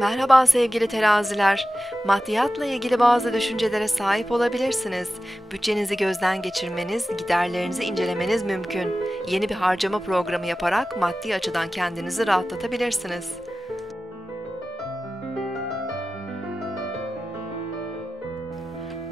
Merhaba sevgili teraziler. Maddiyatla ilgili bazı düşüncelere sahip olabilirsiniz. Bütçenizi gözden geçirmeniz, giderlerinizi incelemeniz mümkün. Yeni bir harcama programı yaparak maddi açıdan kendinizi rahatlatabilirsiniz.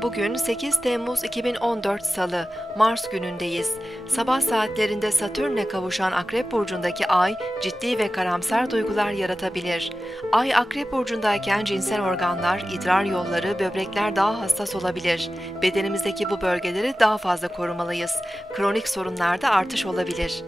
Bugün 8 Temmuz 2014 Salı, Mars günündeyiz. Sabah saatlerinde Satürn'e kavuşan Akrep Burcu'ndaki Ay, ciddi ve karamsar duygular yaratabilir. Ay Akrep Burcu'ndayken cinsel organlar, idrar yolları, böbrekler daha hassas olabilir. Bedenimizdeki bu bölgeleri daha fazla korumalıyız. Kronik sorunlarda artış olabilir.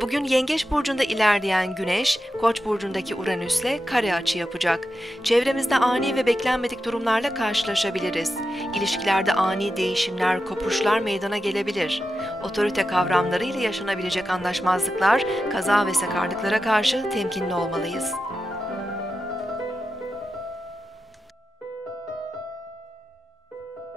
Bugün Yengeç burcunda ilerleyen Güneş, Koç burcundaki Uranüs'le kare açı yapacak. Çevremizde ani ve beklenmedik durumlarla karşılaşabiliriz. İlişkilerde ani değişimler, kopuşlar meydana gelebilir. Otorite kavramları ile yaşanabilecek anlaşmazlıklar, kaza ve sakarlıklara karşı temkinli olmalıyız.